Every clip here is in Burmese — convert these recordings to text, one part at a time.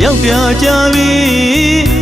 ရောက်ပြကြပြီ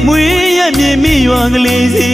မွေးရမြင်မိရွာကလေးစီ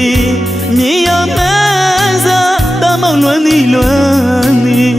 မြင်ရမှန်းစားတမောင်လွမ်းသည်လွမ်းသည်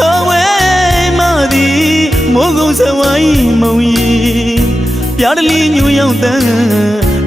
အဝဲမသည်မိုးကုံစဝိုင်းမုံရီပြားတလီညူရောက်တန်း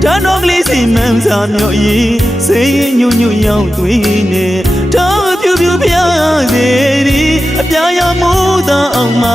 ဓာတ်တော်ကလေးစီမန်းစာမြော့ရီစိတ်ညူညူရောက်သွေးနေတော့ပြူပြူပြားစေဒီအ ပြာရမိုးသာအောင်မ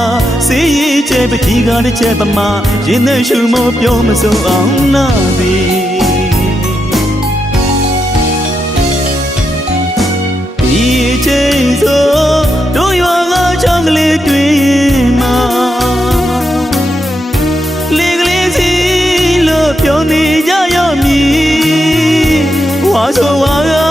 စေးရီချဲပတိကတစ်ချက်ပမာရင်နဲ့ရှူမပြောမစုံအောင်နာသည်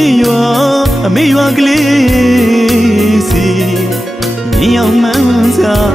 မေရွာအမေရွာကလေးစီမြင်အောင်မှန်းစား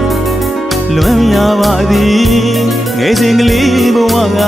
လွမ်းရပါသည်ငယ်စဉ်ကလေးဘဝက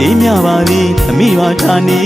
အေးမြပါသည်အမေရွာဌာနီ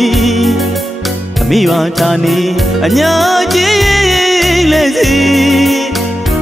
အမေရွာဌာနီအညာကြီးလဲစီ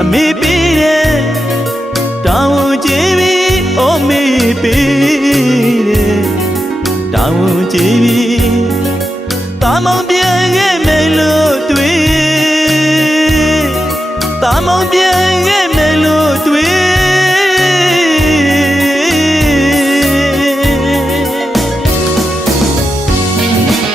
အမေပေးတဲ့တောင်းဝန်ကြည့်ပြီးအိုမေပေးတဲ့တောင်းဝန်ကြည့်ပြီးတာမောင်ပြ မောင်ပြန်ခဲ့မယ်လို့တွေ့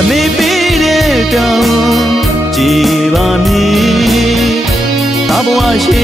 အမေပေးတဲ့တောင်းကြည်ပါမည်တာဘဝရှိ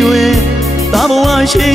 တွင်တာဘဝရှိ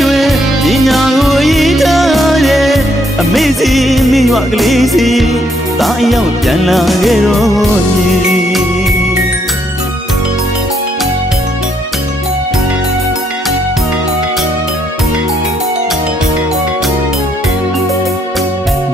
တွင်ပညာကိုရည်ထားတဲ့အမေစီမိရွာကလေးစီတာ အရောက်ပြန်လာခဲ့တော့ညီ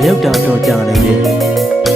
မြောက်တာတော့ကြာနေရဲ့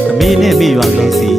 အမေနဲ့မိရွာကလေးစီ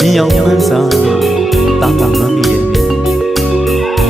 မြင်အောင်မှန်းစားလို့တာမှမမိရဲ့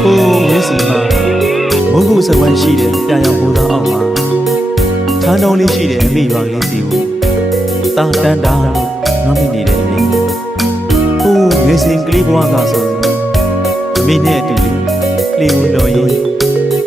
ဟိုးဝင်းစီမှာမုတ်ကုစဝိုင်းရှိတဲ့ပြန်ရောက်ဘူသားအောင်မှာထန်းတော်လေးရှိတဲ့အမိရွာကလေးစီကို တာတန်တာလို့ငါမိနေတယ်လေဟိုးငယ်စဉ်ကလေးဘဝကဆိုရင်အမိနဲ့အတူတူကလေးကိုလော်ရင်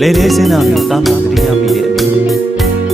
လေလေစင်းတာမျိုးတာမှတတိယမိတဲ့အမိ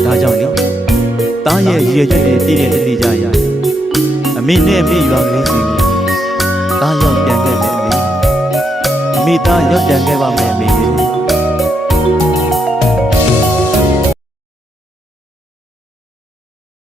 ဒါကြောင့်လေတားရဲ့ရည်ရွယ်ချက်တွေပြည့်တဲ့တနေ့ကြရအမိနဲ့အမိရွာကလေးစီကိုတားရောက်ပြန်ခဲ့မယ်အမိအမိသားရောက်ပြန်ခဲ့ပါမယ်အမိရေ